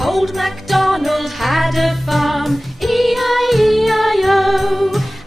Old MacDonald had a farm, E-I-E-I-O.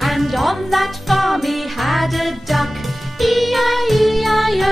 And on that farm he had a duck, E-I-E-I-O.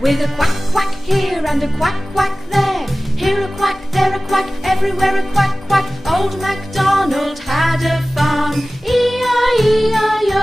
With a quack quack here and a quack quack there. Here a quack, there a quack, everywhere a quack quack. Old MacDonald had a farm, E-I-E-I-O.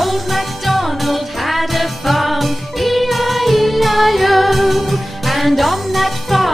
Old MacDonald had a farm, E-I-E-I-O. And on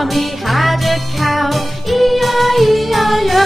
he had a cow, E-I-E-I-O.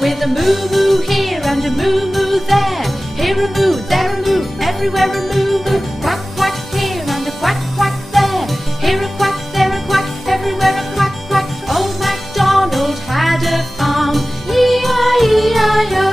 With a moo moo here and a moo moo there. Here a moo, there a moo, everywhere a moo moo. Quack quack here and a quack quack there. Here a quack, there a quack, everywhere a quack quack. Old MacDonald had a farm, E-I-E-I-O.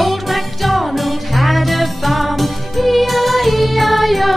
Old MacDonald had a farm, E-I-E-I-O.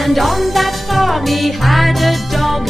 And on that farm he had a dog,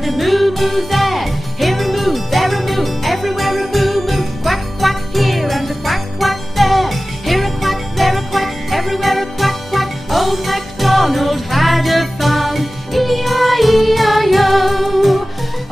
and a moo moo there. Here a moo, there a moo, everywhere a moo moo. Quack quack here and a quack quack there. Here a quack, there a quack, everywhere a quack quack. Old MacDonald had a farm, E-I-E-I-O.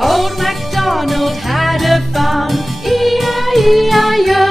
Old MacDonald had a farm, E-I-E-I-O.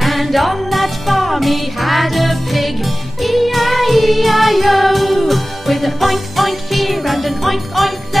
And on that farm he had a pig, E-I-E-I-O. With an oink oink here and an oink oink there.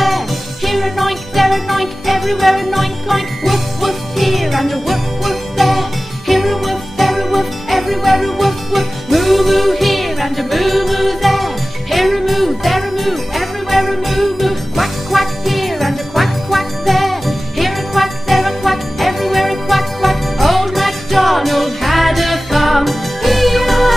Here an oink, there an oink, everywhere an oink oink. Woof woof here and a woof woof there. Here a woof, there a woof, everywhere a woof woof. Moo moo here and a moo moo there. Here a moo, there a moo,